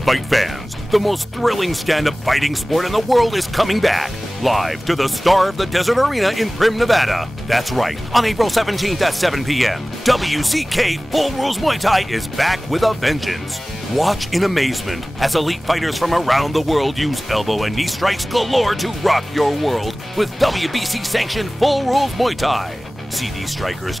fight fans, the most thrilling stand-up fighting sport in the world is coming back. Live to the Star of the Desert Arena in Primm, Nevada. That's right, on April 17th at 7 p.m. WCK Full Rules Muay Thai is back with a vengeance. Watch in amazement as elite fighters from around the world use elbow and knee strikes galore to rock your world with WBC sanctioned Full Rules Muay Thai. CD strikers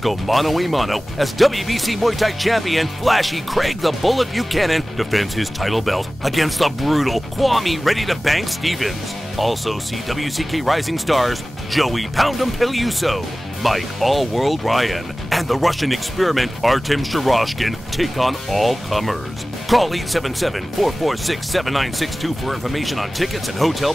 go mano a mano as WBC Muay Thai champion Flashy Craig the Bullet Buchanan defends his title belt against the brutal Kwame Ready to Bank Stevens. Also see WCK Rising Stars Joey Poundum Pagliuso, Mike All World Ryan, and the Russian experiment Artem Sharoshkin take on all comers. Call 877 446 7962 for information on tickets and hotel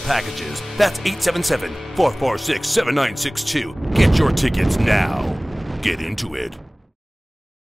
packages. That's 877 446 7962. Get your tickets now. Get into it.